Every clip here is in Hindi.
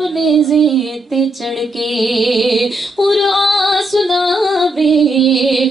नेजे ते चढ़ के कुरान सुनावे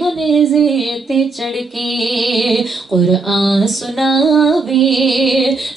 हो नेजे ते चढ़ के कुरान सुनावे।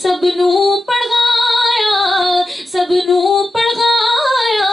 सबनू पढ़ाया सबनू पढ़ाया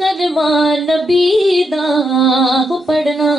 कलमा नबी दा पढ़ना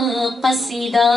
कसीदा।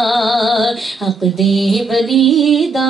हक दे वलीदा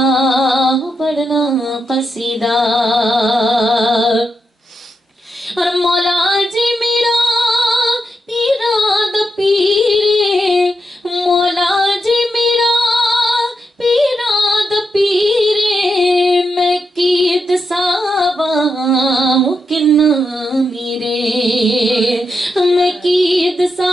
हो पढ़ना कसीदा।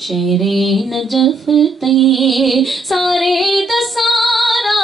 शेरे नजफ तई सारे दसारा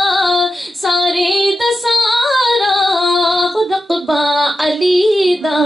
सारे दसारा रकबा अली दा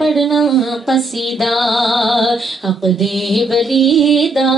पढ़ना कसीदा हक दे वलीदा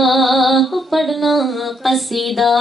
पढ़ना कसीदा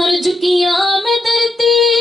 और झुकिया में दरते बन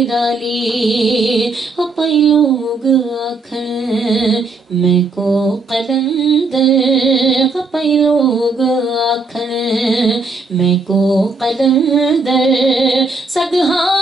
निराली हो पई लोग आखन मैं को कलंदर हो पई लोग आखन मैं को कलंदर सगहा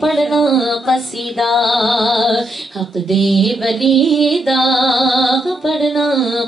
पढ़ना कसीदा हक दे वलीदा, पढ़ना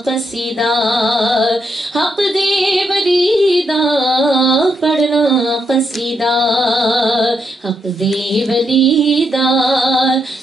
कसीदा हक दे वलीदा, पढ़ना कसीदा हक दे वलीदा,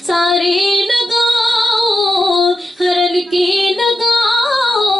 सारे लगाओ हरल के लगाओ,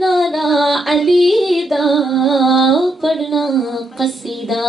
नाना अली दा पढ़ना कसीदा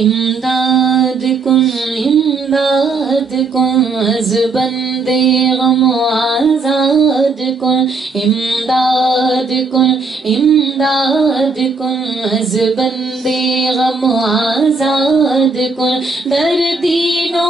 इमदाद कुन इमदाद कुन अज बंदे गम आज़ाद कुन इमदाद कुन इमदाद कुन अज बंदे गम आज़ाद कुन दर्दीनो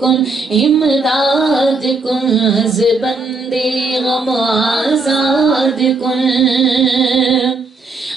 कुन इमदाद अज बंदे गम आज़ाद कुन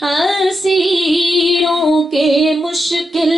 असीरों के मुश्किल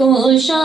कोशा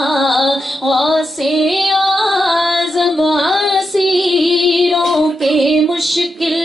से आज़म असीरों के मुश्किल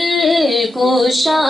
कोशा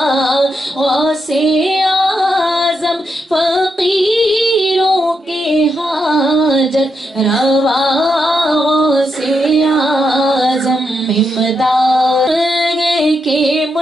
से आज़म फकीरों के हाजत रवा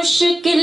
मुश्किल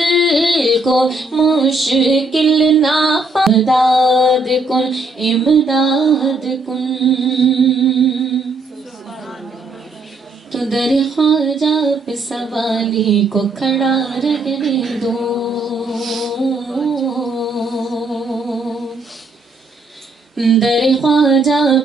को, मुश्किल ना इमदाद कुन इमदाद कुन। तो दर ख्वाजा पे सवाली को खड़ा रहने दो।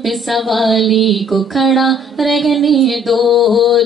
पे सवाली को खड़ा रगने दो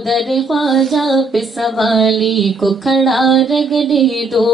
दर ख्वाजा पे सवाली को खड़ा रगने दो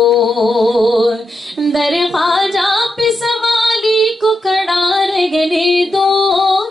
दर ख्वाजा पे सवाली को खड़ा रगने दो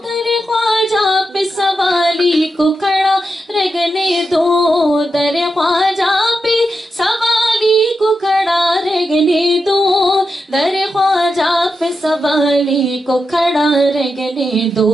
दर ख्वाजा पे सवाली को खड़ा रगने को खड़ा रगने दो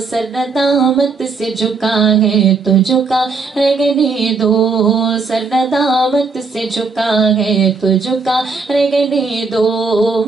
सर दामत से झुका है तो झुका रगने दो सर दामत से झुका है तो झुका रगने दो।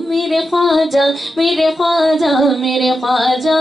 मेरे ख्वाजा मेरे ख्वाजा मेरे ख्वाजा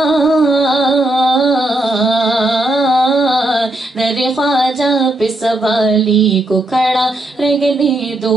दर ख्वाजा पे सवाली को खड़ा रगने दो।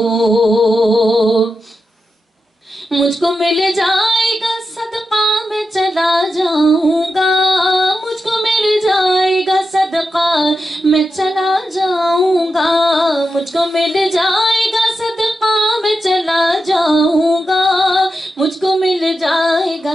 मुझको मिल जाएगा सदका में चला जाऊँगा मुझको मिल जाएगा सदका। मैं चला जाऊँगा मुझको मिल जाएगा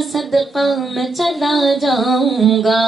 सदका मैं चला जाऊँगा।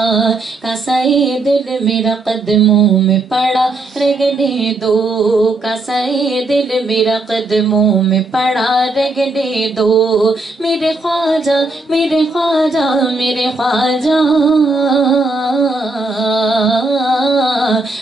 कसाए दिल मेरा कदमों में पड़ा। रगने दो कसाए दिल मेरा कदमों में पड़ा। रगने दो, मेरे ख्वाजा मेरे ख्वाजा मेरे ख्वाजा।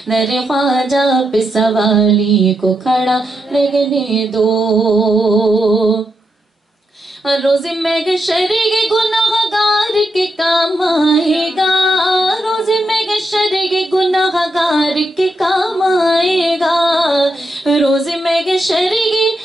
नरे ख्वाजा पे सवाली को खड़ा। रगने दो। रोज़े में शरीर गुनाहगार के काम आएगा। रोज़े में शरीर गुनाहगार के काम आएगा। रोज़े में शरीर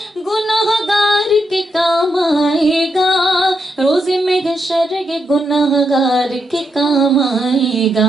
गुनाहगार के काम आएगा।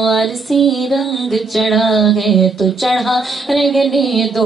वारसी रंग चढ़ा है तो चढ़ा, रगने दो।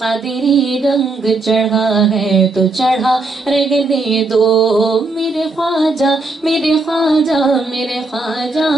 कादिरी रंग चढ़ा है तो चढ़ा, रगने दो। मेरे ख्वाजा मेरे ख्वाजा मेरे ख्वाजा।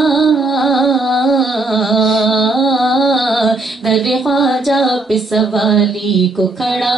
दर ख्वाजा पे सवाली को खड़ा।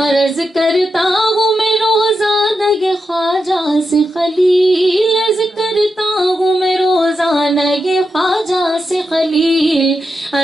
अर्ज़ करता हूँ मैं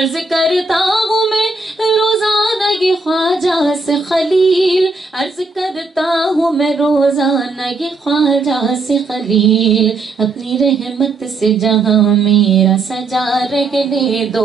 अर्ज़ करता हूँ मैं, रोज़ाना ये ख्वाजा से खलील। अर्ज़ करता हूँ मैं, रोज़ाना ये ख्वाजा से खलील। अपनी रहमत से जहाँ मेरा सजा रगने दो।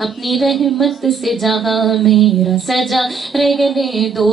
अपनी रहमत से जहाँ मेरा सजा रगने दो।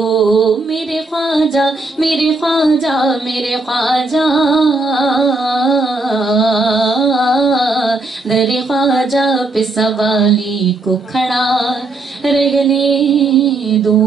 मेरे ख्वाजा मेरे ख्वाजा मेरे ख्वाजा। सवाली को खड़ा रहने दो।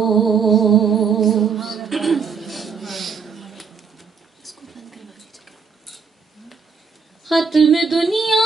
खत्म दुनिया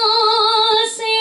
से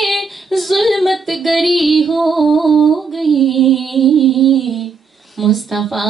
जुल्मत गरी हो गई, मुस्तफ़ा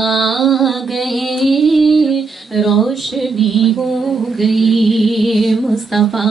गए, रोशनी हो गई, मुस्तफ़ा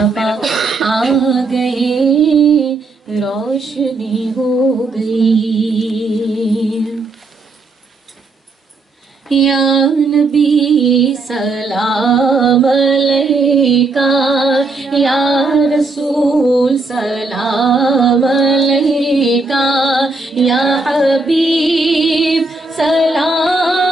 गई आ गए रोशनी हो गई। या नबी सलाम अलैका या रसूल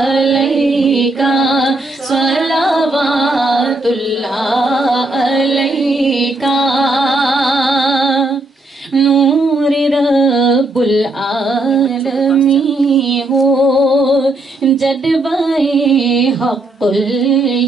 अलैका सलावातुल्लाह अलैका। नूर रब्बुल आलमी हो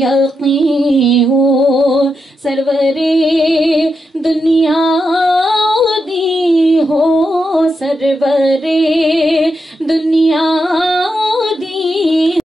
यक़ी हो। सरवरे दुनिया